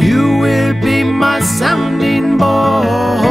You will be my sounding board.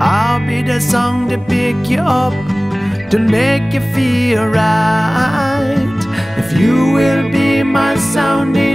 I'll be the song to pick you up, to make you feel right. If you will be my sounding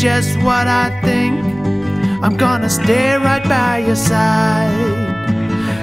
just what I think. I'm gonna stay right by your side.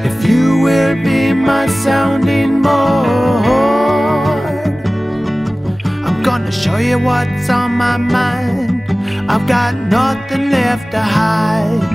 If you will be my sounding board, I'm gonna show you what's on my mind. I've got nothing left to hide.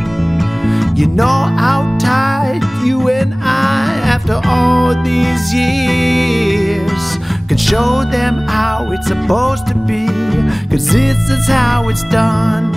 You know how tight you and I, after all these years, can show them how it's supposed to be. Cause this is how it's done.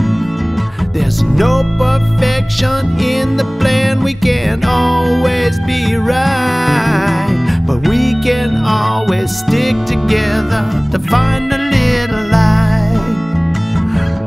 There's no perfection in the plan. We can't always be right, but we can always stick together to find a little light.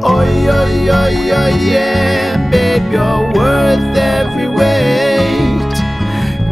Oh, yeah, yeah, yeah, yeah, babe, you're worth every weight.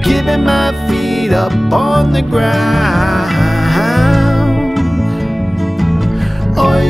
Giving my feet up on the ground.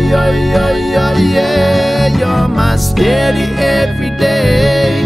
Yeah, yeah, yeah, yeah, you're my steady every day.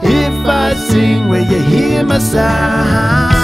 If I sing, will you hear my sound?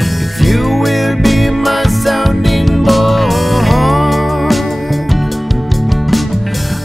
If you will be my sounding board,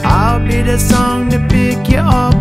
I'll be the song to pick you up,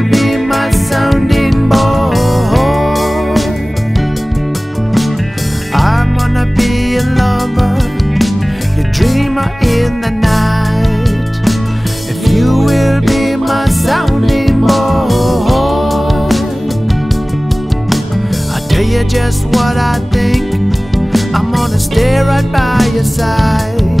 stay right by your side.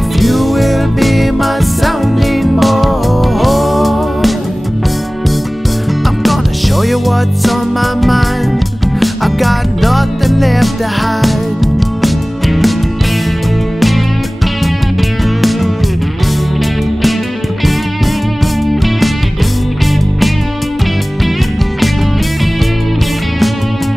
If you will be my sounding board, I'm gonna show you what's on my mind. I've got nothing left to hide.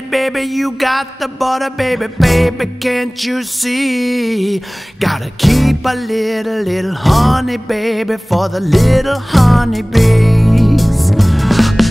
Baby, you got the butter, baby, baby, can't you see? Gotta keep a little, little honey, baby, for the little honeybees.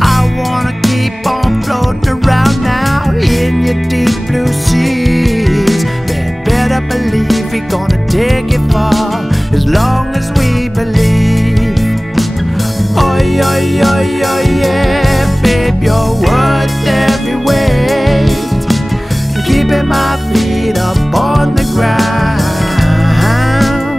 I wanna keep on floating around now in your deep blue seas. But better believe we're gonna take it far as long as we believe.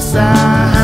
Hear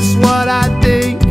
Guess what I think.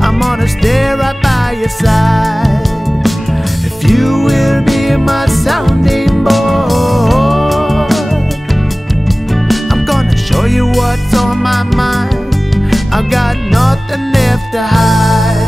I'm gonna stay right by your side. If you will be my sounding board, I'm gonna show you what's on my mind. I've got nothing left to hide.